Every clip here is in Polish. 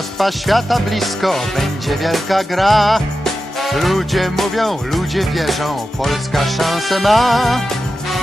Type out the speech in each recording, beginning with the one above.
Mistrzostwa świata blisko, będzie wielka gra. Ludzie mówią, ludzie wierzą, Polska szansę ma.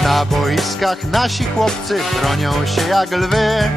Na boiskach nasi chłopcy bronią się jak lwy.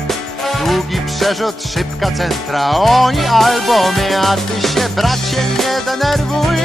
Długi przerzut, szybka centra, oni albo my, a ty się bracie nie denerwuj,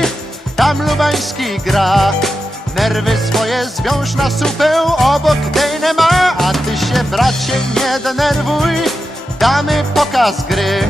tam Lubański gra. Nerwy swoje zwiąż na supę, obok dejne ma, a ty się bracie nie denerwuj, damy pokaz gry.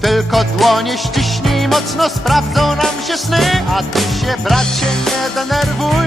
Tylko dłonie ściśnij mocno, sprawdzą nam się sny, a ty się bracie nie denerwuj,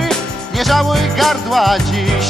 nie żałuj gardła dziś.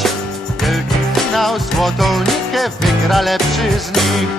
Wielki finał, złotą nikę wygra lepszy z nich.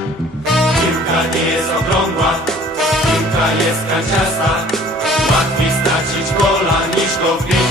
Piłka nie jest okrągła, piłka jest kanciasta Łatwiej stracić gola niż go wbić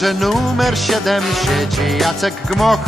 sektorze numer 7 siedzi Jacek Gmoch.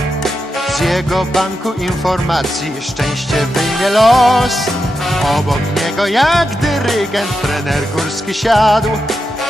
Z jego banku informacji szczęście wyjmie los. Obok niego jak dyrygent trener górski siadł.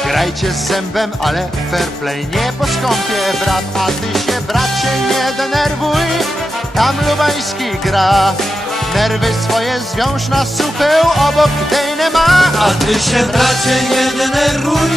Grajcie z zębem, ale fair play nie poskąpie brat, a ty się bracie nie denerwuj, tam Lubański gra. Nerwy swoje zwiąż na supeł, obok dejne ma, A ty się bracie nie denerwuj,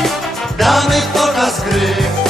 damy pokaz gry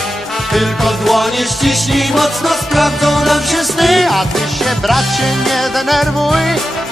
Tylko dłonie ściśnij mocno, sprawdzą nam się sny A ty się bracie nie denerwuj,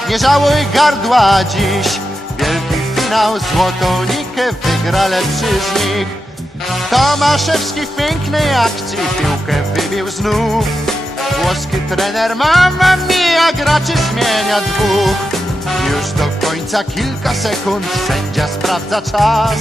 nie żałuj gardła dziś. Wielki finał, złotą nikę wygra lepszy z nich. Tomaszewski w pięknej akcji piłkę wybił znów. Włoski trener mama mia graczy zmienia dwóch. Już do końca kilka sekund sędzia sprawdza czas.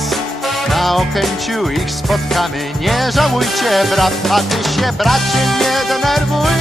Na Okęciu ich spotkamy, nie żałujcie brat, a ty się bracie nie denerwuj,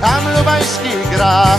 tam Lubański gra.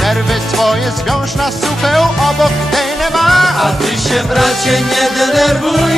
Nerwy swoje zwiąż na supeł, obok dejne ma, A ty się bracie nie denerwuj,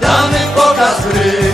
damy pokaz gry.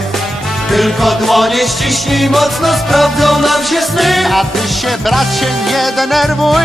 Tylko dłonie ściśnij mocno, sprawdzą nam się sny. A ty się bracie nie denerwuj,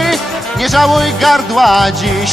nie żałuj gardła dziś.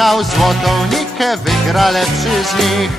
Finał, złotą nikę wygra lepszy z nich.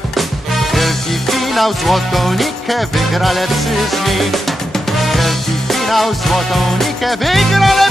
Wielki finał, złotą nikę wygra lepszy z nich. Wielki finał, złotą nikę wygra lepszy z nich.